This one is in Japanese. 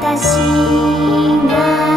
私が